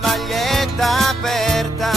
maglietta aperta.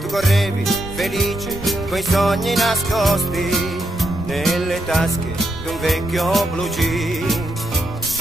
Tu correvi felice coi sogni nascosti nelle tasche di un vecchio blu jeans.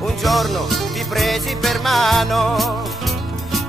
Un giorno ti presi per mano,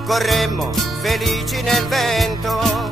corremmo felici nel vento,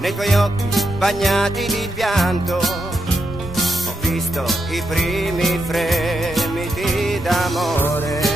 nei tuoi occhi bagnati di pianto, ho visto i primi fremiti d'amore.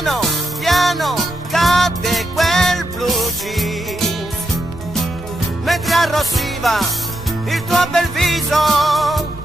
Piano, piano cadde quel blu jeans, mentre arrossiva il tuo bel viso,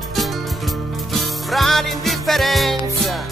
fra l'indifferenza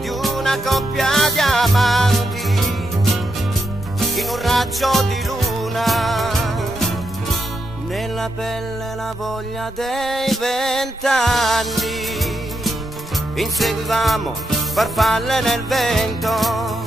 di una coppia di amanti in un raggio di luna nella pelle la voglia dei vent'anni. Inseguivamo farfalle nel vento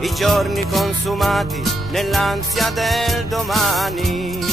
i giorni consumati nell'ansia del domani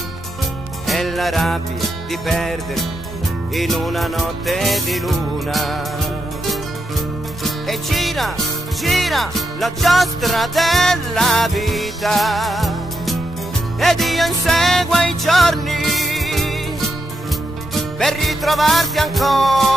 e la rabbia di perdere in una notte di luna e gira, gira la giostra della vita ed io inseguo i giorni per ritrovarti ancora.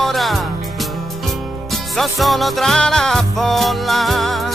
So solo tra la folla,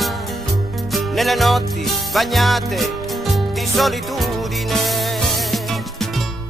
nelle notti bagnate di solitudine,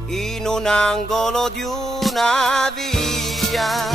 in un angolo di una via,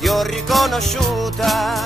ti ho riconosciuta,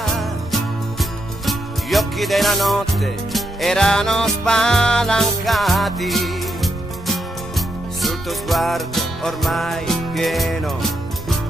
gli occhi della notte erano spalancati sul tuo sguardo ormai pieno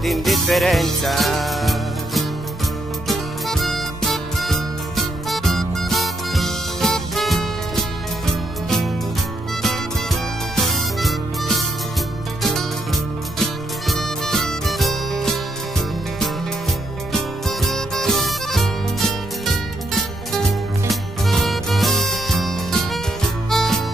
di indifferenza.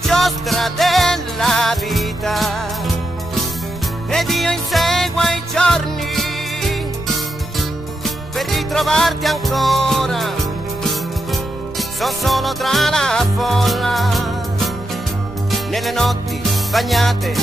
Giostra della vita. Ed io inseguo i giorni per ritrovarti ancora. So solo tra la folla nelle notti bagnate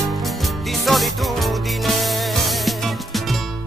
di solitudine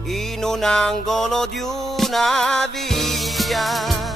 in un angolo di una via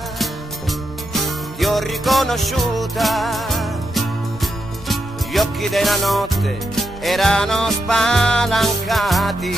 ti ho riconosciuta, gli occhi della notte erano spalancati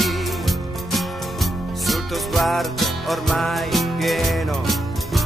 sul tuo sguardo ormai pieno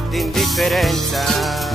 di indifferenza.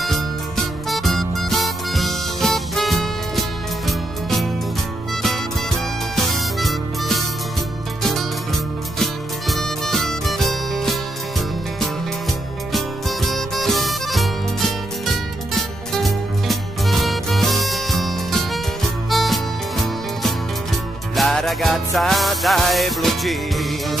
la ragazza dai blu jeans,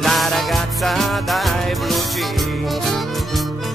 la ragazza dai blu jeans,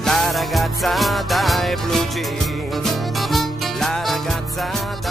la ragazza dai blu jeans, la ragazza dai